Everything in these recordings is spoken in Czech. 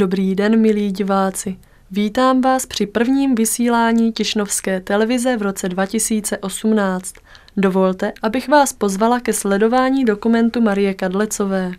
Dobrý den, milí diváci. Vítám vás při prvním vysílání Tišnovské televize v roce 2018. Dovolte, abych vás pozvala ke sledování dokumentu Marie Kadlecové.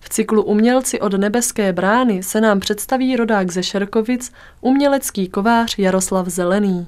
V cyklu Umělci od nebeské brány se nám představí rodák ze Šerkovic, umělecký kovář Jaroslav Zelený.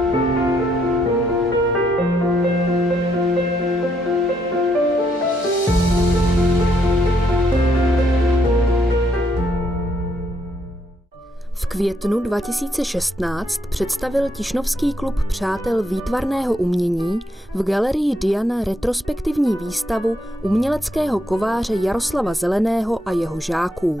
2016 představil Tišnovský klub přátel výtvarného umění v galerii Diana retrospektivní výstavu uměleckého kováře Jaroslava Zeleného a jeho žáků.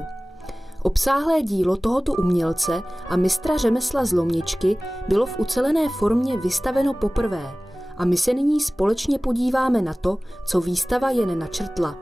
Obsáhlé dílo tohoto umělce a mistra řemesla zlomničky bylo v ucelené formě vystaveno poprvé. A my se nyní společně podíváme na to, co výstava jen načrtla,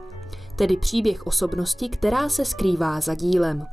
tedy příběh osobnosti, která se skrývá za dílem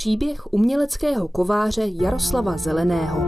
příběh uměleckého kováře Jaroslava Zeleného.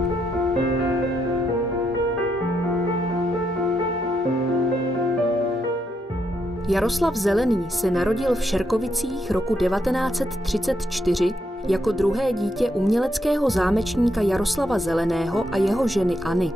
Jaroslav Zelený se narodil v Šerkovicích roku 1934 jako druhé dítě uměleckého zámečníka Jaroslava Zeleného a jeho ženyAny.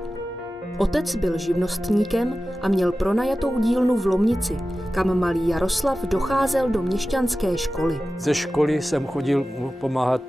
Otec byl živnostníkem a měl pronajatou dílnu v Lomnici, kam malý Jaroslav docházel do měšťanské školy. Ze školy jsem chodil pomáhat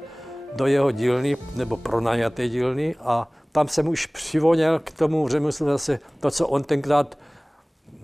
do jeho dílny nebo pronajaté dílny a tam jsem už přivoněl k tomu řemeslu zase to, co on tenkrát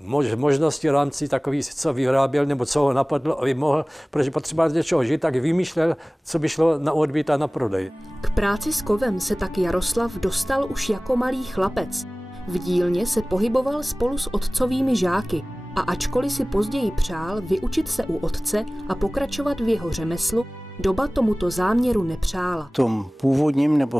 mož, možnosti rámci takový, co vyráběl, nebo co ho napadlo, aby mohl, protože potřeboval z něčeho žít, tak vymýšlel, co by šlo na odbyt a na prodej. K práci s kovem se tak Jaroslav dostal už jako malý chlapec. V dílně se pohyboval spolu s otcovými žáky a ačkoliv si později přál vyučit se u otce a pokračovat v jeho řemeslu, doba tomuto záměru nepřála. V tom původním nebo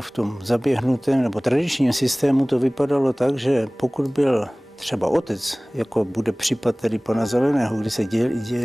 v tom zaběhnutém nebo tradičním systému to vypadalo tak, že pokud byl třeba otec, jako bude případ tedy pana Zeleného, kdy se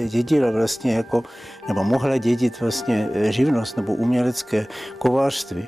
dědila vlastně jako, nebo mohla dědit vlastně živnost nebo umělecké kovářství,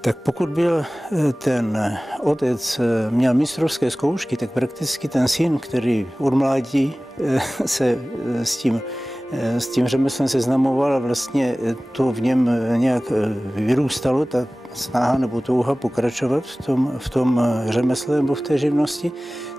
tak pokud byl eh, ten otec eh, měl mistrovské zkoušky, tak prakticky ten syn, který od mládí eh, se s tím, s tím řemeslem seznamoval a vlastně to v něm nějak vyrůstalo, ta snaha nebo touha pokračovat v tom, v tom řemesle nebo v té živnosti,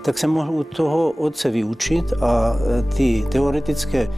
tak se mohl u toho otce vyučit a ty teoretické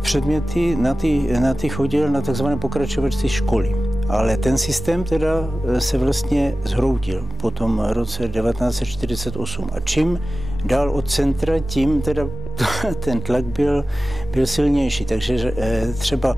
předměty na ty, na ty chodil na takzvané pokračovací školy. Ale ten systém teda eh, se vlastně zhroutil po tom roce 1948. A čím dál od centra, tím teda ten tlak byl, byl silnější. Takže eh, třeba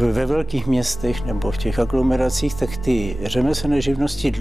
ve velkých městech nebo v těch aglomeracích, tak ty řemeslné živnosti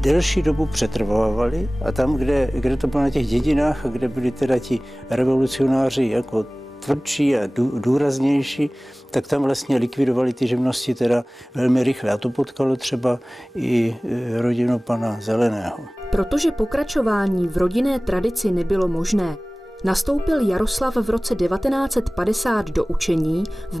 delší dobu přetrvávaly a tam, kde, kde to bylo na těch dědinách a kde byli teda ti revolucionáři jako tvrdší a důraznější, tak tam vlastně likvidovali ty živnosti teda velmi rychle. A to potkalo třeba i e, rodinu pana Zeleného. Protože pokračování v rodinné tradici nebylo možné, nastoupil Jaroslav v roce 1950 do učení v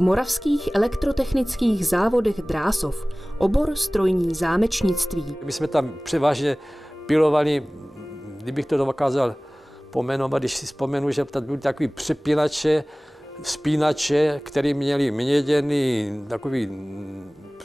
moravských elektrotechnických závodech Drásov, obor strojní zámečnictví. My jsme tam převážně pilovali, kdybych to dokázal pomenovat, když si vzpomenu, že tam byly takový přepínače, spínače, které měly měděný takový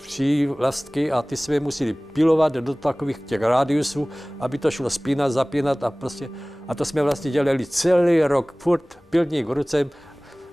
přívlastky a ty jsme museli pilovat do takových těch rádiusů, aby to šlo spínat, zapínat a prostě, a to jsme vlastně dělali celý rok, furt pilník ruce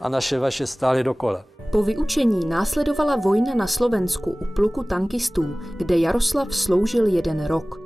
a naše vaše stály dokola. Po vyučení následovala vojna na Slovensku u pluku tankistů, kde Jaroslav sloužil jeden rok.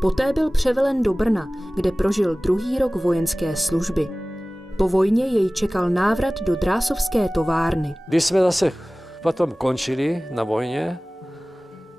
Poté byl převelen do Brna, kde prožil druhý rok vojenské služby. Po vojně jej čekal návrat do drásovské továrny. Když jsme zase potom končili na vojně,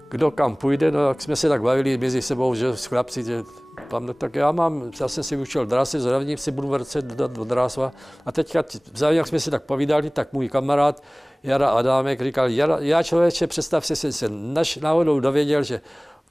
kdo kam půjde, no jak jsme se tak bavili mezi sebou, že s chlapci, že tam, no, tak já mám, zase si učil drásy, zrovna si budu vracet do, do Drásova. A teďka, vzájemně, jak jsme si tak povídali, tak můj kamarád Jara Adámek říkal, Jara, já člověče, představ si, jsem se naš, náhodou dověděl, že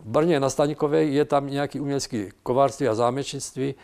v Brně na Staňkové je tam nějaký umělecký kovářství a zámečnictví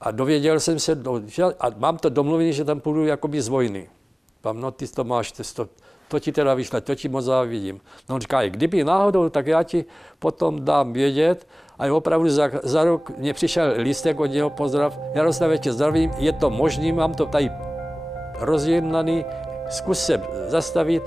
a dověděl jsem se, a mám to domluvené, že tam půjdu jakoby z vojny. Mám, no ty to máš, ty to, to ti teda vyšle, to ti moc závidím. No on říká, kdyby náhodou, tak já ti potom dám vědět. A opravdu za, za rok mě přišel lístek od něho, pozdrav, Jaroslav, tě zdravím, je to možný, mám to tady rozjednaný, zkus se zastavit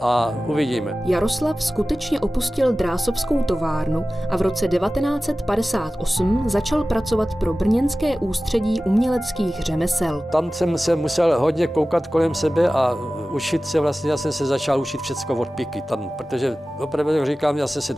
a uvidíme. Jaroslav skutečně opustil drásovskou továrnu a v roce 1958 začal pracovat pro Brněnské ústředí uměleckých řemesel. Tam jsem se musel hodně koukat kolem sebe a učit se vlastně, já jsem se začal učit všechno od piky tam, protože opravdu, jak říkám, já jsem se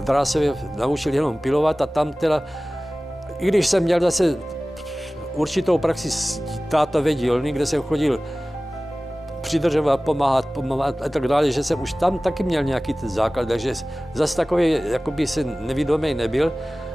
v Drásově naučil jenom pilovat a tam teda, i když jsem měl zase určitou praxi z tátové dílny, kde jsem chodil přidržovat, pomáhat, pomáhat a tak dále, že jsem už tam taky měl nějaký ten základ, takže zase takový, jakoby se nevědomý nebyl,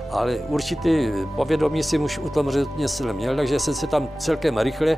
ale určitý povědomí jsem už u tom řetězce měl, takže jsem se tam celkem rychle e,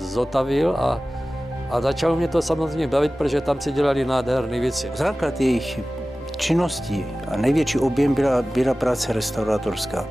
zotavil a, a začalo mě to samozřejmě bavit, protože tam se dělali nádherné věci. Základ jejich činností a největší objem byla, byla práce restaurátorská.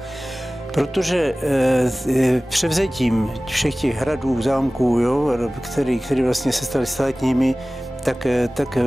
Protože e, převzetím všech těch hradů, zámků, jo, který, který vlastně se staly státními, tak, eh, tak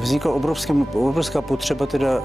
vznikla obrovské, obrovská potřeba teda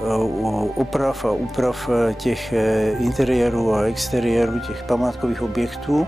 oprav a úprav těch interiérů a exteriérů těch památkových objektů.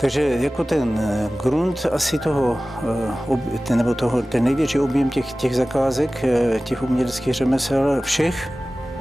Takže jako ten grunt asi toho, nebo toho, ten největší objem těch, těch zakázek, těch uměleckých řemesel, všech,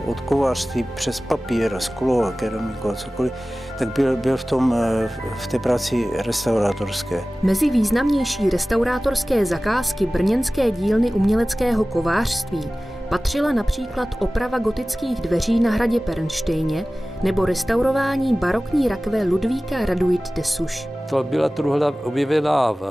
od kovářství přes papír, sklo a keramiku a cokoliv, tak byl, byl v, tom, eh, v té práci restaurátorské. Mezi významnější restaurátorské zakázky brněnské dílny uměleckého kovářství patřila například oprava gotických dveří na hradě Pernštejně nebo restaurování barokní rakve Ludvíka Raduit de Suš. To byla truhla objevená v,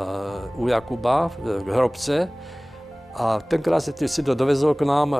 u Jakuba v hrobce, a tenkrát se si to dovezl k nám eh,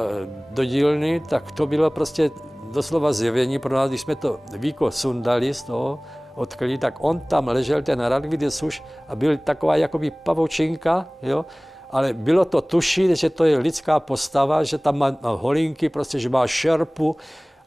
do dílny, tak to bylo prostě doslova zjevení pro nás, když jsme to víko sundali z toho, odkryli, tak on tam ležel, ten Radvid suš a byl taková jakoby pavočinka, jo, ale bylo to tušit, že to je lidská postava, že tam má holinky, prostě, že má šerpu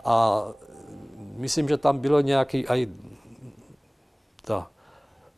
a myslím, že tam bylo nějaký aj ta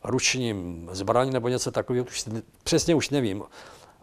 ruční zbraň nebo něco takového, přesně už nevím,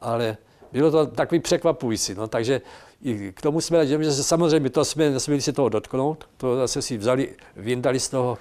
ale bylo to takový překvapující. No, takže i k tomu jsme, že samozřejmě to jsme nesměli si toho dotknout, to zase si vzali, vyndali z toho,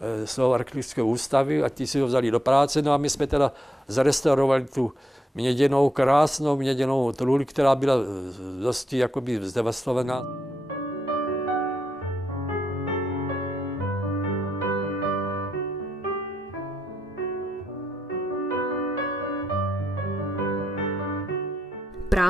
eh, z toho archeologického ústavy a ti si ho vzali do práce. No a my jsme teda zarestaurovali tu měděnou, krásnou měděnou truhli, která byla eh, dosti jakoby zdevastovaná.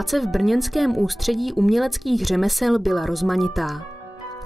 Práce v brněnském ústředí uměleckých řemesel byla rozmanitá.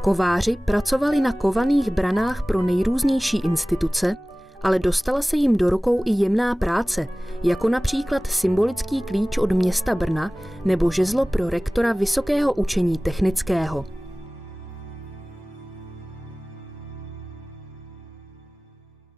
Kováři pracovali na kovaných branách pro nejrůznější instituce, ale dostala se jim do rukou i jemná práce, jako například symbolický klíč od města Brna nebo žezlo pro rektora Vysokého učení technického.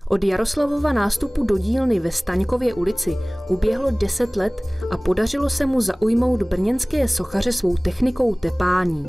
Od Jaroslavova nástupu do dílny ve Staňkově ulici uběhlo deset let a podařilo se mu zaujmout brněnské sochaře svou technikou tepání.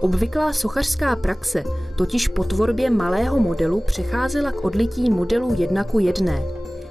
Obvyklá sochařská praxe totiž po tvorbě malého modelu přecházela k odlití modelu jedna ku jedné.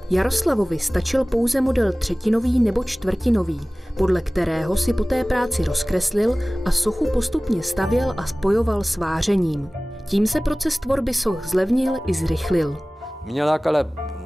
Jaroslavovi stačil pouze model třetinový nebo čtvrtinový, podle kterého si po té práci rozkreslil a sochu postupně stavěl a spojoval s vářením. Tím se proces tvorby soch zlevnil i zrychlil. Mě lákala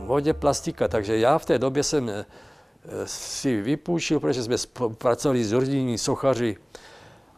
hodně plastika, takže já v té době jsem eh, si vypůjčil, protože jsme pracovali s rodinní sochaři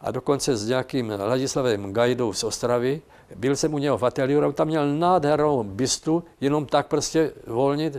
a dokonce s nějakým Ladislavem Gajdou z Ostravy. Byl jsem u něho v ateliéru, tam měl nádhernou bystu, jenom tak prostě volnit.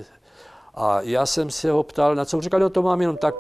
A já jsem se ho ptal, na co říkal, no to mám jenom tak,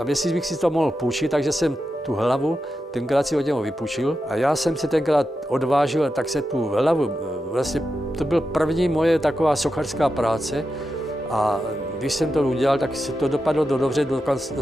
a jestli bych si to mohl půjčit, takže jsem tu hlavu tenkrát si od něho vypůjčil a já jsem se tenkrát odvážil, tak se tu hlavu, vlastně to byl první moje taková sochařská práce a když jsem to udělal, tak se to dopadlo do dobře, dokonce,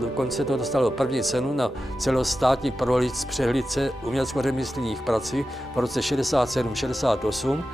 dokonce to dostalo první cenu na celostátní prolic přehlídce umělecko-řemeslných prací v roce 67-68.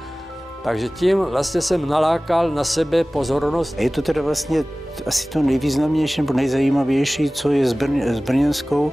Takže tím vlastně jsem nalákal na sebe pozornost. Je to teda vlastně asi to nejvýznamnější nebo nejzajímavější, co je s, Brně, s brněnskou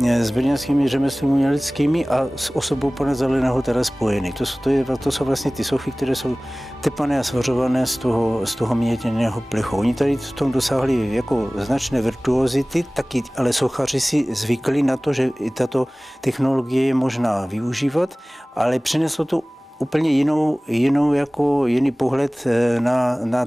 s brněnskými řemesly uměleckými a s osobou pana Zeleného teda spojeny. To jsou, to, je, to jsou vlastně ty sochy, které jsou tepané a svařované z toho, z toho měděného plechu. Oni tady v tom dosáhli jako značné virtuozity, taky, ale sochaři si zvykli na to, že i tato technologie je možná využívat, ale přineslo to úplně jinou, jinou jako jiný pohled eh, na, na,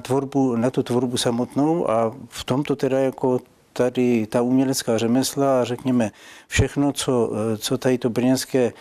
tvorbu, na tu tvorbu samotnou a v tomto teda jako tady ta umělecká řemesla a řekněme všechno, co, eh, co tady to brněnské,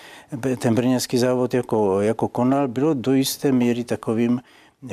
ten brněnský závod jako, jako konal, bylo do jisté míry takovým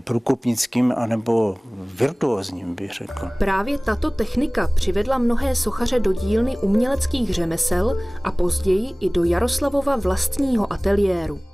průkopnickým anebo virtuózním, bych řekl. Právě tato technika přivedla mnohé sochaře do dílny uměleckých řemesel a později i do Jaroslavova vlastního ateliéru.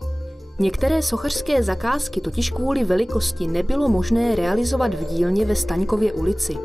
Některé sochařské zakázky totiž kvůli velikosti nebylo možné realizovat v dílně ve Staňkově ulici.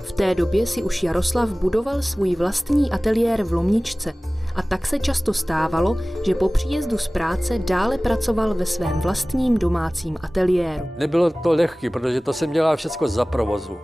V té době si už Jaroslav budoval svůj vlastní ateliér v Lomničce a tak se často stávalo, že po příjezdu z práce dále pracoval ve svém vlastním domácím ateliéru. Nebylo to lehké, protože to jsem dělal všechno za provozu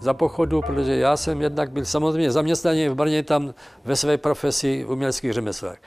za pochodu, protože já jsem jednak byl samozřejmě zaměstnaný v Brně tam ve své profesi uměleckých řemeslech.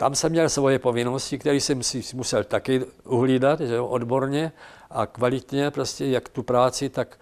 Tam jsem měl svoje povinnosti, které jsem si musel taky uhlídat, že jo, odborně a kvalitně, prostě jak tu práci, tak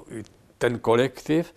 uh, ten kolektiv.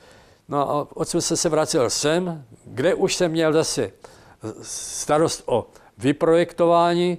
No a odsud se se vracel sem, kde už jsem měl zase starost o vyprojektování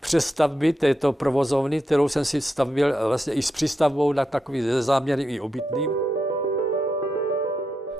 přestavby této provozovny, kterou jsem si stavil vlastně i s přístavbou na takový záměry i obytným.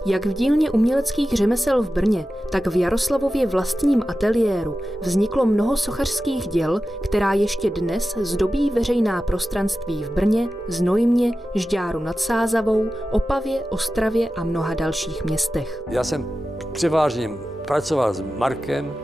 Jak v dílně uměleckých řemesel v Brně, tak v Jaroslavově vlastním ateliéru vzniklo mnoho sochařských děl, která ještě dnes zdobí veřejná prostranství v Brně, Znojmě, Žďáru nad Sázavou, Opavě, Ostravě a mnoha dalších městech. Já jsem převážně pracoval s Markem,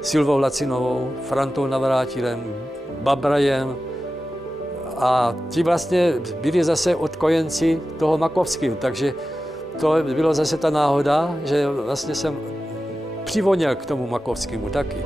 Silvou Lacinovou, Frantou Navrátilem, Babrajem, a ti vlastně byli zase odkojenci toho Makovského, takže to bylo zase ta náhoda, že vlastně jsem přivoněl k tomu Makovskému taky.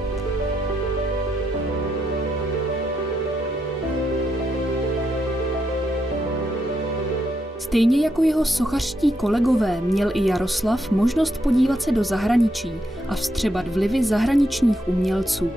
Stejně jako jeho sochařští kolegové měl i Jaroslav možnost podívat se do zahraničí a vstřebat vlivy zahraničních umělců.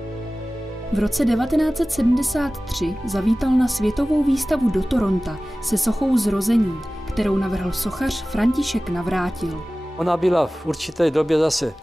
V roce 1973 zavítal na světovou výstavu do Toronta se sochou Zrození, kterou navrhl sochař František Navrátil. Ona byla v určité době zase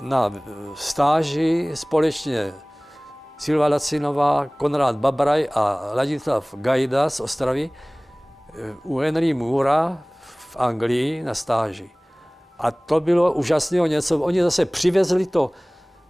na stáži společně Silva Lacinová, Konrad Babraj a Ladislav Gajda z Ostravy u Henry Moora v Anglii na stáži. A to bylo úžasného něco. Oni zase přivezli to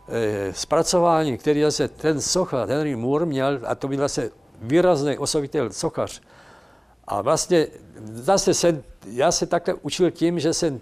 e, zpracování, který zase ten sochař Henry Moore měl, a to byl zase výrazný osobitel sochař. A vlastně zase jsem, já se také učil tím, že jsem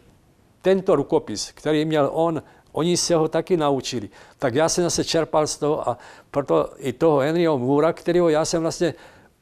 tento rukopis, který měl on, oni se ho taky naučili. Tak já jsem zase čerpal z toho a proto i toho Henryho Moora, kterého já jsem vlastně,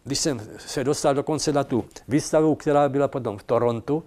když jsem se dostal dokonce na tu výstavu, která byla potom v Torontu,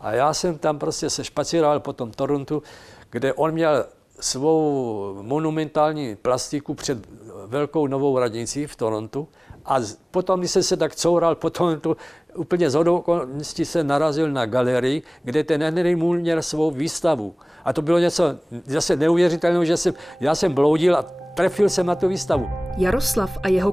a já jsem tam prostě se špacíroval po tom Torontu, kde on měl svou monumentální plastiku před velkou novou radnicí v Torontu a potom, když jsem se tak coural, potom to úplně z okolností se narazil na galerii, kde ten Henry Moore měl svou výstavu. A to bylo něco zase neuvěřitelného, že jsem, já jsem bloudil a trefil jsem na tu výstavu. Jaroslav a jeho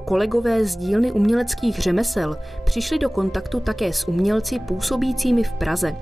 kolegové z dílny uměleckých řemesel přišli do kontaktu také s umělci působícími v Praze.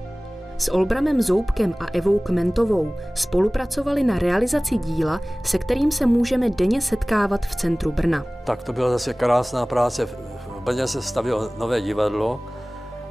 S Olbramem Zoubkem a Evou Kmentovou spolupracovali na realizaci díla, se kterým se můžeme denně setkávat v centru Brna. Tak to byla zase krásná práce. V Brně se stavilo nové divadlo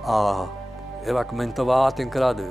a Eva Kmentová tenkrát eh,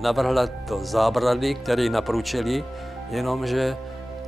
navrhla to zábrady, které napručili, jenomže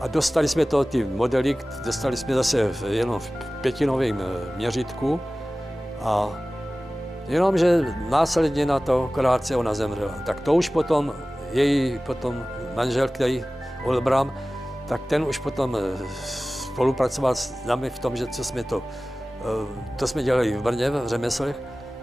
a dostali jsme to, ty modely, dostali jsme zase jenom v pětinovém eh, měřitku a Jenomže následně na to krátce ona zemřela. Tak to už potom její potom manžel, který Olbram, tak ten už potom eh, spolupracoval s námi v tom, že co jsme to, eh, to jsme dělali v Brně, v řemeslech,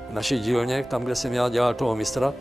v naší dílně, tam, kde jsem já dělal toho mistra,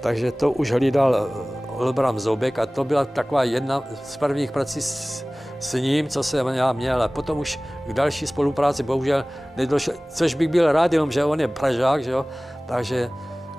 takže to už hlídal Olbram Zoubek a to byla taková jedna z prvních prací s, s ním, co jsem já měl. A potom už k další spolupráci bohužel nedošel, což bych byl rád, jenom že on je Pražák, že jo? takže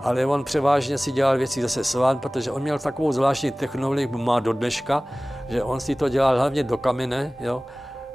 ale on převážně si dělal věci zase sván, protože on měl takovou zvláštní technologii, má do dneška, že on si to dělal hlavně do kamene, jo,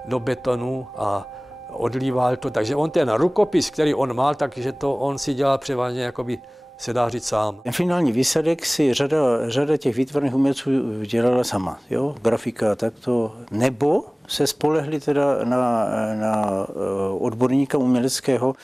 do betonu a odlíval to. Takže on ten rukopis, který on mal, takže to on si dělal převážně jakoby se dá říct sám. Ten finální výsledek si řada, řada těch výtvarných umělců dělala sama, jo? grafika takto, nebo se spolehli teda na, na eh, odborníka uměleckého,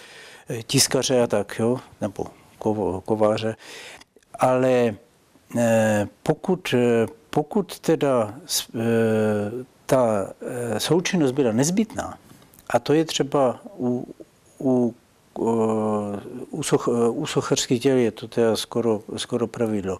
eh, tiskaře a tak, jo? nebo kováře. Ale eh, pokud, pokud teda ta součinnost byla nezbytná, a to je třeba u, u u, soch, u sochařských děl je to teda skoro, skoro pravidlo.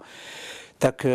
Tak e,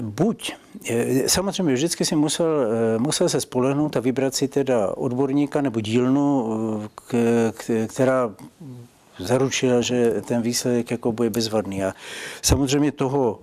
buď, samozřejmě vždycky si musel, musel se spolehnout a vybrat si teda odborníka nebo dílnu, která zaručila, že ten výsledek jako bude bezvadný. A samozřejmě toho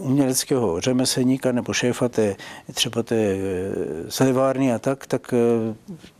uměleckého řemeslníka nebo šéfa té, třeba té slevárny a tak, tak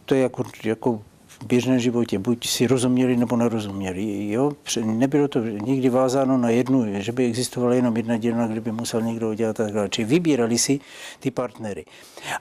to je jako, jako v běžném životě. Buď si rozuměli nebo nerozuměli. Jo? Nebylo to nikdy vázáno na jednu, že by existovala jenom jedna dílna, kdyby musel někdo udělat tak dále. Čili vybírali si ty partnery.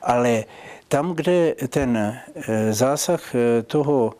Ale tam, kde ten eh, zásah eh, toho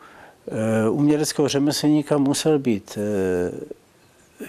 eh, uměleckého řemeslníka musel být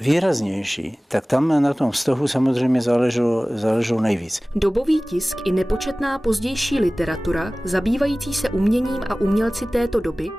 výraznější, tak tam na tom vztahu samozřejmě záleželo, záleželo nejvíc. Dobový tisk i nepočetná pozdější literatura, zabývající se uměním a umělci této doby,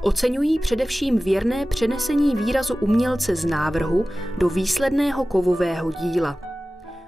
oceňují především věrné přenesení výrazu umělce z návrhu do výsledného kovového díla.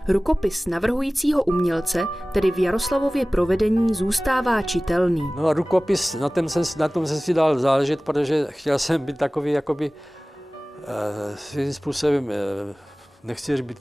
Rukopis navrhujícího umělce tedy v Jaroslavově provedení zůstává čitelný. No a rukopis, na tom jsem, na tom jsem si dal záležet, protože chtěl jsem být takový jakoby svým způsobem, eh, nechci být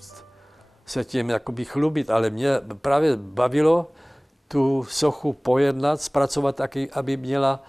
se tím jakoby chlubit, ale mě právě bavilo tu sochu pojednat, zpracovat taky, aby měla,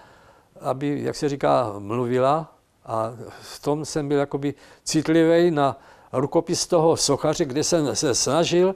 aby, jak se říká, mluvila. A v tom jsem byl jakoby citlivý na rukopis toho sochaře, kde jsem se snažil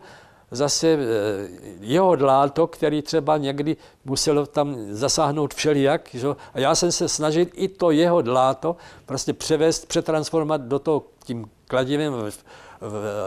zase eh, jeho dláto, který třeba někdy muselo tam zasáhnout všelijak. Že? A já jsem se snažil i to jeho dláto prostě převést, přetransformovat do toho tím kladivem,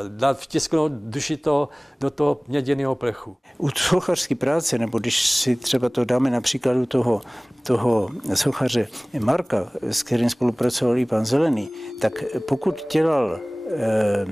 dát vtisknout duši to do toho měděného plechu. U sochařské práce, nebo když si třeba to dáme na příkladu toho, toho sochaře Marka, s kterým spolupracoval i pan Zelený, tak pokud dělal eh,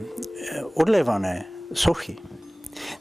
odlevané sochy,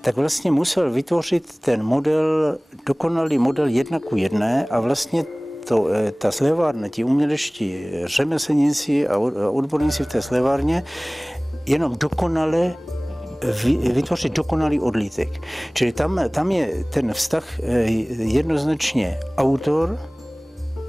tak vlastně musel vytvořit ten model, dokonalý model jedna ku jedné a vlastně to, eh, ta slevárna, ti umělečtí řemeslníci a odborníci v té slevárně jenom dokonale vytvořit dokonalý odlítek. Čili tam, tam je ten vztah eh, jednoznačně autor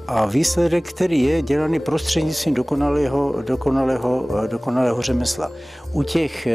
a výsledek, který je dělaný prostřednictvím dokonalého, dokonalého, eh, dokonalého řemesla. U těch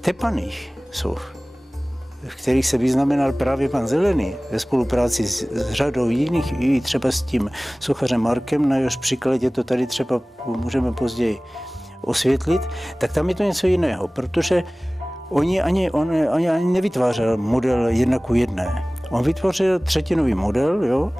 tepaných soch v kterých se vyznamenal právě pan Zelený ve spolupráci s, s řadou jiných, i třeba s tím sochařem Markem, na jehož příkladě to tady třeba můžeme později osvětlit, tak tam je to něco jiného, protože oni ani, on, ani, ani nevytvářel model jedna ku jedné. On vytvořil třetinový model jo,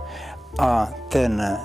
a ten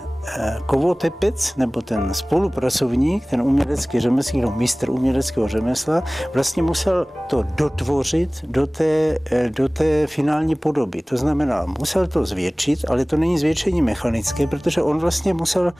kovotepec nebo ten spolupracovník, ten umělecký řemeslník, no mistr uměleckého řemesla, vlastně musel to dotvořit do té, eh, do té finální podoby. To znamená, musel to zvětšit, ale to není zvětšení mechanické, protože on vlastně musel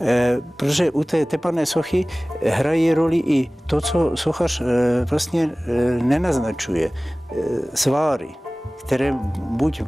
Eh, protože u té tepané sochy hrají roli i to, co sochař eh, vlastně eh, nenaznačuje. Sváry, které buď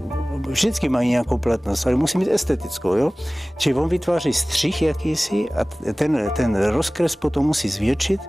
vždycky mají nějakou platnost, ale musí mít estetickou. Jo? Čili on vytváří střih jakýsi a ten, ten rozkres potom musí zvětšit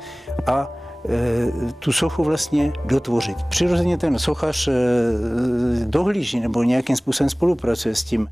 a e, tu sochu vlastně dotvořit. Přirozeně ten sochař e, dohlíží nebo nějakým způsobem spolupracuje s tím,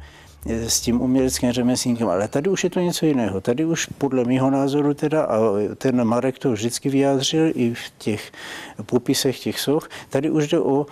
e, s tím uměleckým řemeslníkem, ale tady už je to něco jiného. Tady už podle mého názoru teda, a ten Marek to vždycky vyjádřil i v těch popisech těch soch, tady už jde o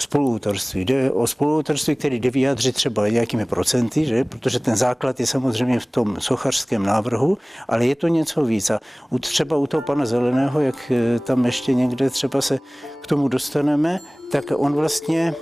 spoluautorství. Jde o spoluautorství, který jde vyjádřit třeba nějakými procenty, že? protože ten základ je samozřejmě v tom sochařském návrhu, ale je to něco víc. A třeba u toho pana Zeleného, jak eh, tam ještě někde třeba se k tomu dostaneme, tak on vlastně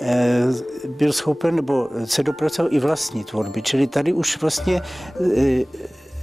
eh, byl schopen nebo se dopracoval i vlastní tvorby. Čili tady už vlastně eh,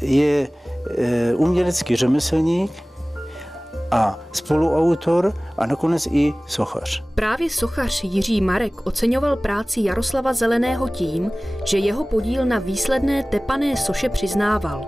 je umělecký řemeslník a spoluautor a nakonec i sochař. Právě sochař Jiří Marek oceňoval práci Jaroslava Zeleného tím, že jeho podíl na výsledné tepané soše přiznával.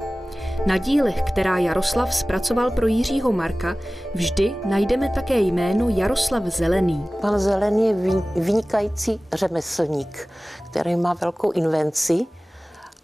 Na dílech, která Jaroslav zpracoval pro Jiřího Marka, vždy najdeme také jméno Jaroslav Zelený. Pan Zelený je vynikající řemeslník, který má velkou invenci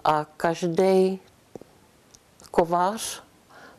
a každý kovář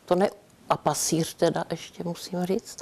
to ne, a pasíř teda ještě musím říct,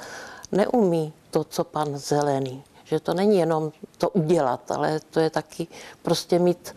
neumí to, co pan Zelený. Že to není jenom to udělat, ale to je taky prostě mít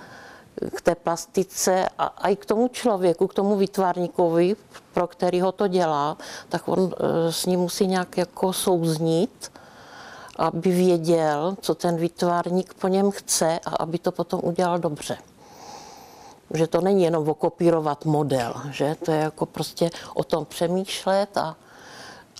k té plastice a, a i k tomu člověku, k tomu vytvarníkovi, pro kterého to dělá, tak on e, s ním musí nějak jako souznít, aby věděl, co ten vytvarník po něm chce a aby to potom udělal dobře. Že to není jenom okopírovat model, že to je jako prostě o tom přemýšlet a,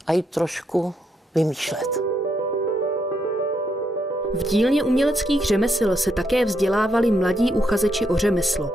a i trošku vymýšlet. V dílně uměleckých řemesel se také vzdělávali mladí uchazeči o řemeslo.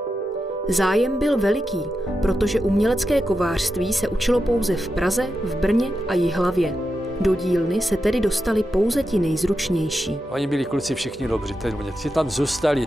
Zájem byl veliký, protože umělecké kovářství se učilo pouze v Praze, v Brně a Jihlavě. Do dílny se tedy dostali pouze ti nejzručnější. Oni byli kluci všichni dobří, ti tam zůstali,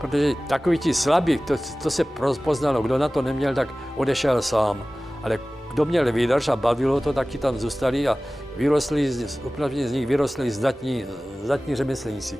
protože takový ti slabí, to, to se poznalo, kdo na to neměl, tak odešel sám. Ale kdo měl výdrž a bavilo to, taky tam zůstali a vyrostli, opravdu z nich vyrostli zdatní, zdatní řemeslníci.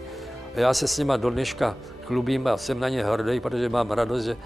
A já se s nima do dneška chlubím a jsem na ně hrdý, protože mám radost, že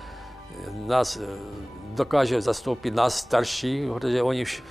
nás eh, dokáže zastoupit nás starší, protože oni už,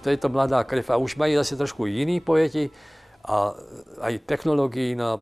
to je to mladá krev a už mají zase trošku jiný pojetí a, i technologii na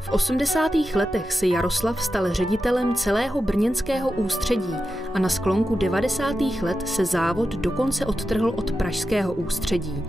v 80. letech se Jaroslav stal ředitelem celého brněnského ústředí a na sklonku 90. let se závod dokonce odtrhl od pražského ústředí.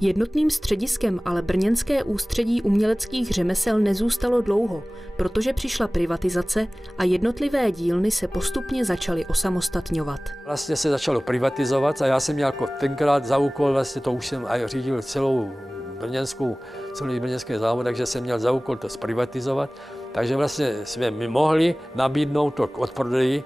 Jednotným střediskem ale brněnské ústředí uměleckých řemesel nezůstalo dlouho, protože přišla privatizace a jednotlivé dílny se postupně začaly osamostatňovat. Vlastně se začalo privatizovat a já jsem měl jako tenkrát za úkol, vlastně to už jsem řídil celou brněnskou, celý brněnský závod, takže jsem měl za úkol to zprivatizovat. Takže vlastně jsme mi mohli nabídnout to k odprodeji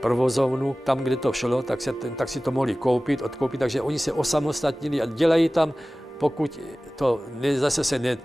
provozovnu, tam, kde to šlo, tak, se, tak si to mohli koupit, odkoupit, takže oni se osamostatnili a dělají tam, pokud to ne, zase se ne,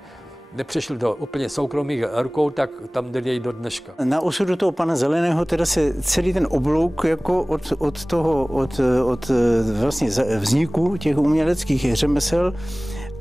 nepřešli do úplně soukromých rukou, tak tam dělají do dneška. Na osudu toho pana Zeleného teda se celý ten oblouk jako od, od toho, od, od vlastně vzniku těch uměleckých řemesel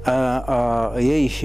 a, a jejich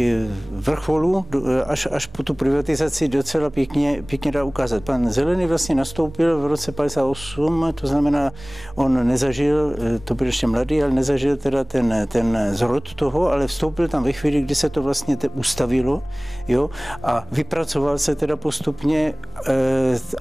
vrcholu až, až po tu privatizaci docela pěkně, pěkně dá ukázat. Pan Zelený vlastně nastoupil v roce 58, to znamená, on nezažil, to byl ještě mladý, ale nezažil teda ten, ten zrod toho, ale vstoupil tam ve chvíli, kdy se to vlastně te ustavilo jo, a vypracoval se teda postupně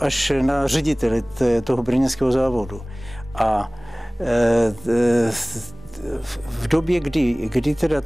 až na řediteli toho brněnského závodu. A v době, kdy, kdy teda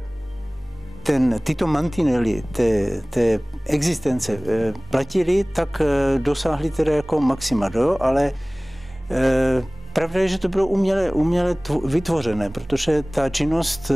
ten, tyto mantinely té, té existence eh, platili, tak eh, dosáhli teda jako maxima, do, ale eh, Pravda je, že to bylo uměle, uměle vytvořené, protože ta činnost,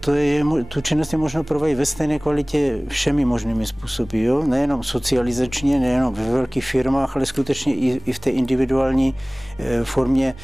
to je, tu činnost je možno provádět ve stejné kvalitě všemi možnými způsoby. Jo? Nejenom socializačně, nejenom ve velkých firmách, ale skutečně i, i v té individuální formě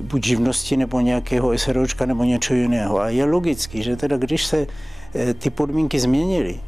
buď živnosti nebo nějakého SROčka nebo něčeho jiného. A je logický, že teda když se ty podmínky změnily.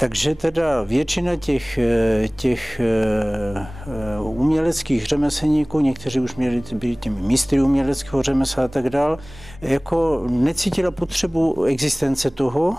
Takže teda většina těch, eh, těch eh, uměleckých řemeslníků, někteří už měli být těmi mistry uměleckého řemesla a tak dál, jako necítila potřebu existence toho,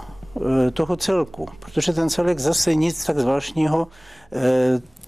toho celku, protože ten celek zase nic tak zvláštního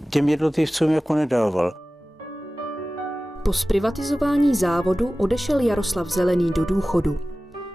těm jednotlivcům jako nedával. Po zprivatizování závodu odešel Jaroslav Zelený do důchodu.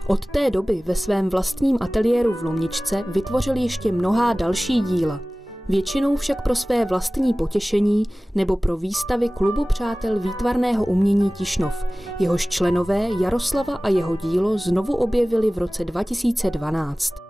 Od té doby ve svém vlastním ateliéru v Lomničce vytvořil ještě mnohá další díla, většinou však pro své vlastní potěšení nebo pro výstavy Klubu přátel výtvarného umění Tišnov. Jehož členové Jaroslava a jeho dílo znovu objevili v roce 2012.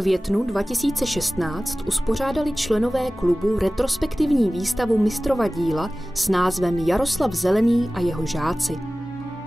květnu 2016 uspořádali členové klubu retrospektivní výstavu mistrova díla s názvem Jaroslav Zelený a jeho žáci.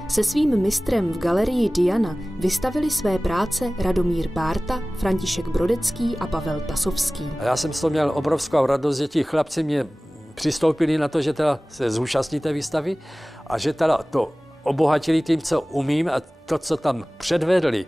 Se svým mistrem v galerii Diana vystavili své práce Radomír Bárta, František Brodecký a Pavel Tasovský. Já jsem z toho měl obrovskou radost, že ti chlapci mě přistoupili na to, že teda se zúčastní té výstavy a že teda to obohatili tím, co umím a to, co tam předvedli.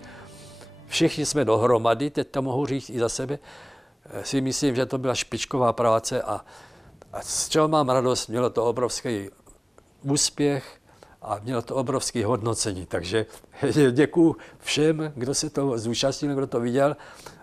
Všichni jsme dohromady, teď to mohu říct i za sebe, si myslím, že to byla špičková práce a, a z čeho mám radost, mělo to obrovský úspěch a mělo to obrovské hodnocení. Takže děkuji všem, kdo se to zúčastnil, kdo to viděl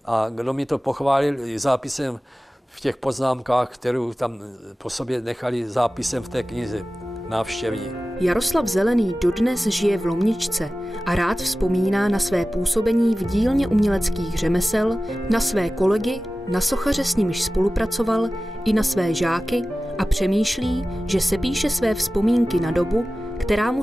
a kdo mi to pochválil zápisem v těch poznámkách, kterou tam po sobě nechali zápisem v té knize návštěvní. Jaroslav Zelený dodnes žije v Lomničce a rád vzpomíná na své působení v dílně uměleckých řemesel, na své kolegy, na sochaře s nimiž spolupracoval, i na své žáky a přemýšlí, že se píše své vzpomínky na dobu, která mu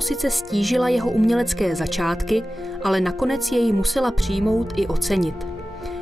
sice stížila jeho umělecké začátky, ale nakonec jej musela přijmout i ocenit.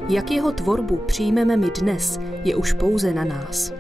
Jak jeho tvorbu přijmeme my dnes, je už pouze na nás.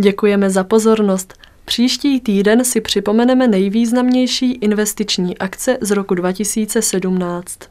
Děkujeme za pozornost. Příští týden si připomeneme nejvýznamnější investiční akce z roku 2017.